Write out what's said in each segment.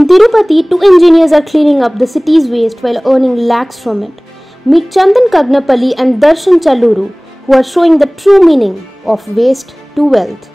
In Tirupati, two engineers are cleaning up the city's waste while earning lakhs from it. Meet Chandan Kagganapalli and Darshan Challuru, who are showing the true meaning of waste to wealth.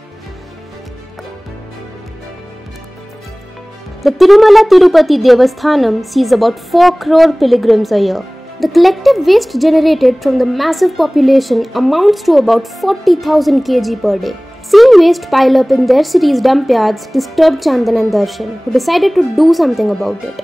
The Tirumala Tirupati Devasthanam sees about 4 crore pilgrims a year. The collective waste generated from the massive population amounts to about 40,000 kg per day. Seeing waste pile up in their city's dump yards disturbed Chandan and Darshan, who decided to do something about it.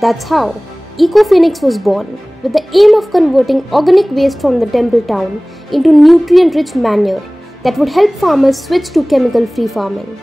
That's how Eco Phoenix was born, with the aim of converting organic waste from the temple town into nutrient rich manure that would help farmers switch to chemical free farming.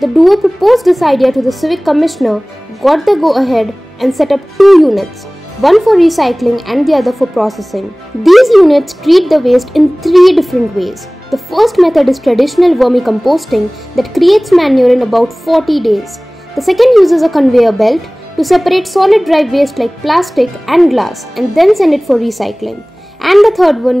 The duo proposed this idea to the civic commissioner, got the go ahead, and set up two units one for recycling and the other for processing. These units treat the waste in three different ways. The first method is traditional vermicomposting that creates manure in about 40 days. The second uses a conveyor belt to separate solid dry waste like plastic and glass and then send it for recycling. And the third one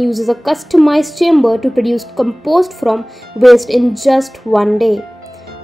uses a customized chamber to produce compost from waste in just one day.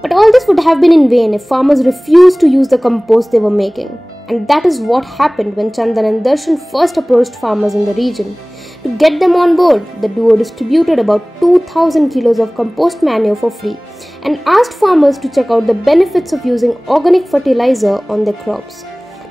But all this would have been in vain if farmers refused to use the compost they were making. And that is what happened when Chandan and Darshan first approached farmers in the region. To get them on board, the duo distributed about 2000 kilos of compost manure for free and asked farmers to check out the benefits of using organic fertilizer on their crops.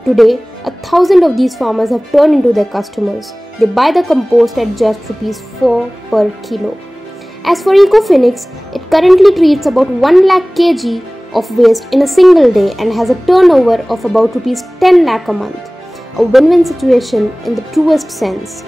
Today, a thousand of these farmers have turned into their customers. They buy the compost at just rupees 4 per kilo. As for EcoPhoenix, it currently treats about 1 lakh kg of waste in a single day and has a turnover of about rupees 10 lakh a month. A win-win situation in the truest sense.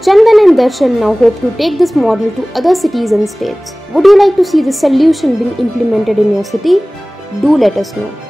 Chandan and Darshan now hope to take this model to other cities and states. Would you like to see this solution being implemented in your city? Do let us know.